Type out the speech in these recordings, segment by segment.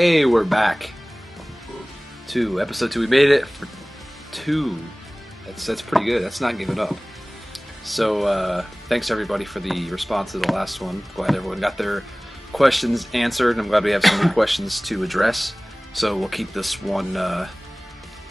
Hey, we're back. Two episode two. We made it for two. That's that's pretty good. That's not giving up. So uh, thanks everybody for the response to the last one. Glad everyone got their questions answered. I'm glad we have some new questions to address. So we'll keep this one uh,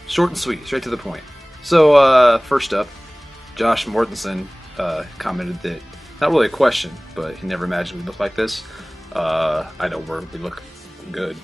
short and sweet, straight to the point. So uh, first up, Josh Mortensen uh, commented that not really a question, but he never imagined we'd look like this. Uh, I know we're, we look good.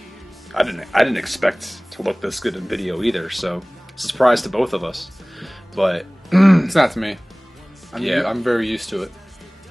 I didn't I didn't expect to look this good in video either, so surprise to both of us. But It's not to me. I'm, Yeah. I'm very used to it.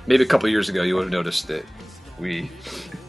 maybe a couple years ago you would have noticed that we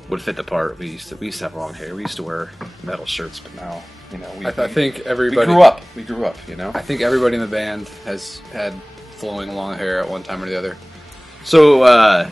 would fit the part. We used to we used to have long hair. We used to wear metal shirts, but now you know we, I, th- I think we everybody. grew up. We grew up. You know. I think everybody in the band has had flowing long hair at one time or the other. So, uh,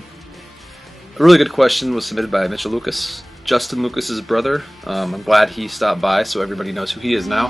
a really good question was submitted by Mitchell Lucas, Justin Lucas's brother. Um, I'm glad he stopped by, so everybody knows who he is now.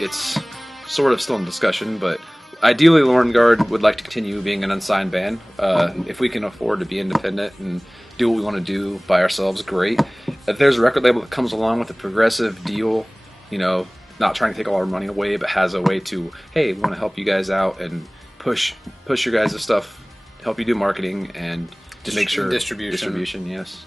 It's sort of still in discussion, but ideally, Lorenguard would like to continue being an unsigned band. Uh, if we can afford to be independent and do what we want to do by ourselves, great. If there's a record label that comes along with a progressive deal, you know, not trying to take all our money away, but has a way to, hey, we want to help you guys out and push push your guys' stuff, help you do marketing and to make sure distribution. distribution, yes.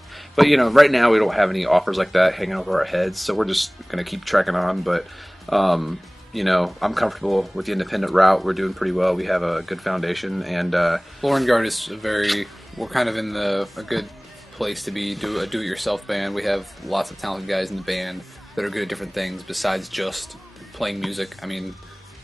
But you know, right now we don't have any offers like that hanging over our heads, so we're just gonna keep tracking on. But um, you know, I'm comfortable with the independent route. We're doing pretty well. We have a good foundation, and uh, Lorenguard is a very. We're kind of in the a good place to be do a do-it-yourself band. We have lots of talented guys in the band that are good at different things besides just playing music. I mean,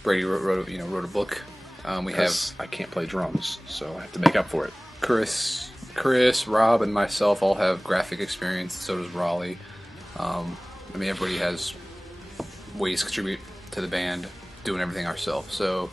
Brady wrote, wrote you know wrote a book. Um, we have I can't play drums, so I have to make up for it. Chris, Chris, Rob, and myself all have graphic experience. So does Raleigh. Um, I mean, everybody has ways to contribute to the band, doing everything ourselves. So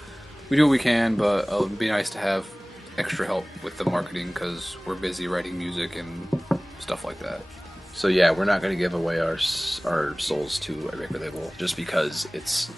we do what we can, but uh, it'd be nice to have extra help with the marketing because we're busy writing music and stuff like that. So yeah, we're not going to give away our our souls to a record label just because it's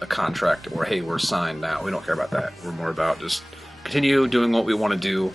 a contract or hey, we're signed now. We don't care about that. We're more about just continue doing what we want to do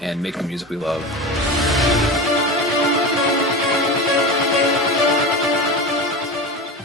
and make the music we love.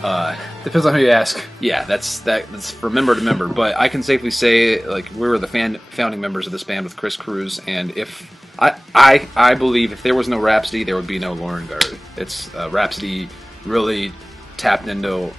Uh, Depends on who you ask. Yeah, that's that, that's from member to member. But I can safely say, like, we were the fan, founding members of this band with Chris Cruz, and if I, I I believe if there was no Rhapsody, there would be no Lorenguard. It's uh, Rhapsody really tapped into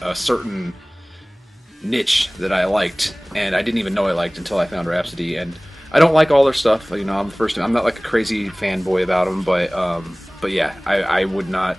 a certain niche that I liked, and I didn't even know I liked until I found Rhapsody. And I don't like all their stuff. You know, I'm first. I'm not like a crazy fanboy about them, but um, but yeah, I, I would not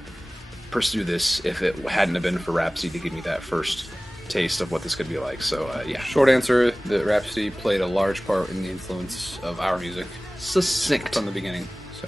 pursue this if it hadn't have been for Rhapsody to give me that first taste of what this could be like. So uh, yeah, Short answer: that Rhapsody played a large part in the influence of our music succinct. from the beginning. So.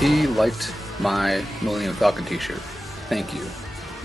He liked my Millennium Falcon T-shirt. Thank you.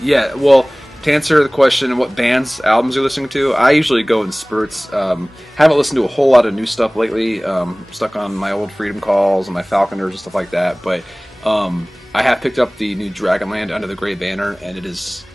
Yeah, well, to answer the question, what bands, albums you're listening to, I usually go in spurts. Um, haven't listened to a whole lot of new stuff lately. Um, stuck on my old Freedom Calls and my Falconers and stuff like that. But um, I have picked up the new Dragonland Under the Grey Banner, and it is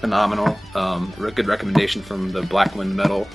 phenomenal. Um, good recommendation from the Black Wind Metal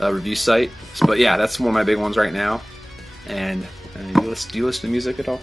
uh, review site. But yeah, that's one of my big ones right now. And uh, you listen, do you listen to music at all?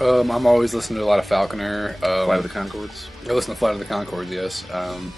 Um, I'm always listening to a lot of Falconer. Um, Flight of the Conchords. I listen to Flight of the Conchords, yes. Um,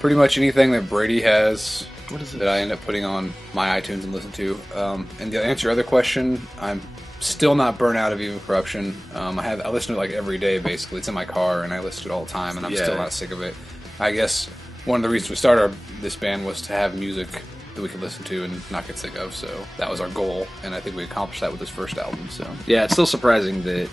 pretty much anything that Brady has What is that I end up putting on my iTunes and listen to. Um, and to answer your other question, I'm still not burnt out of Eve of Corruption. Um, I have I listen to it like every day basically. It's in my car and I listen to it all the time, and I'm Yeah. still not sick of it. I guess one of the reasons we started our, this band was to have music that we could listen to and not get sick of. So that was our goal, and I think we accomplished that with this first album. So Yeah, it's still surprising that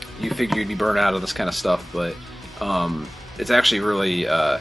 you figure you'd be burned out of this kind of stuff, but um, it's actually really, uh,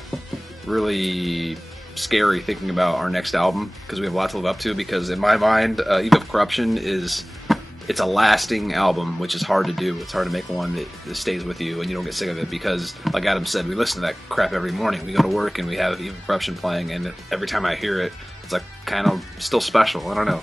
really scary thinking about our next album because we have a lot to live up to. Because in my mind, uh, Eve of Corruption is it's a lasting album, which is hard to do. It's hard to make one that, that stays with you and you don't get sick of it. Because, like Adam said, we listen to that crap every morning. We go to work and we have Eve of Corruption playing, and every time I hear it, it's like kind of still special. I don't know.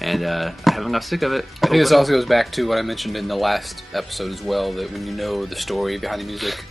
And uh, I haven't got sick of it. I think this also goes back to what I mentioned in the last episode as well. That when you know the story behind the music,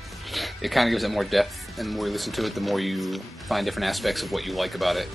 it kind of gives it more depth. And the more you listen to it, the more you find different aspects of what you like about it.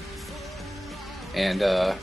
and uh,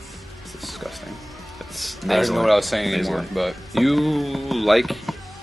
it's disgusting. It's I don't know what I was saying anymore, but You like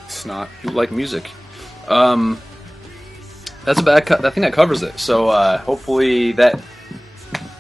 it's not. you like music. Um, that's about. Co- I think that covers it. So uh, hopefully that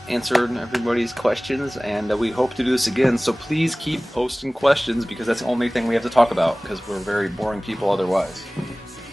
answered everybody's questions, and uh, we hope to do this again. So please keep posting questions because that's the only thing we have to talk about because we're very boring people otherwise.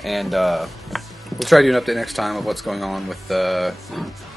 And uh, We'll try to do an update next time of what's going on with the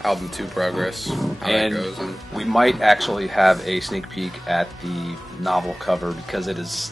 album two progress, how and that goes, and we might actually have a sneak peek at the novel cover because it is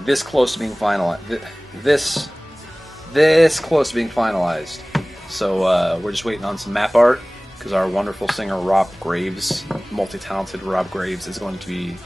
this close to being finalized. This this close to being finalized. So uh, we're just waiting on some map art because our wonderful singer Rob Graves, multi-talented Rob Graves, is going to be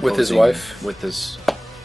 With his wife? With his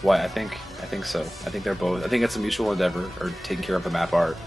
wife, I think. I think so. I think they're both. I think it's a mutual endeavor, or taking care of the map art.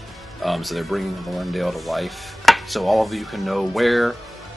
Um, so they're bringing Valendale to life, so all of you can know where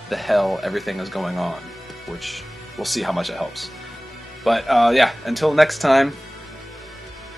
the hell everything is going on, which we'll see how much it helps. But uh, yeah, until next time,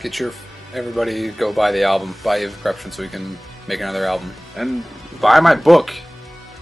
get your everybody go buy the album, buy Eve Corruption, so we can make another album. and buy my book.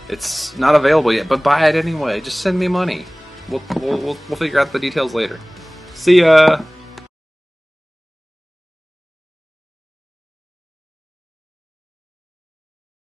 It's not available yet, but buy it anyway. Just send me money. We'll, we'll, we'll, figure out the details later. See ya!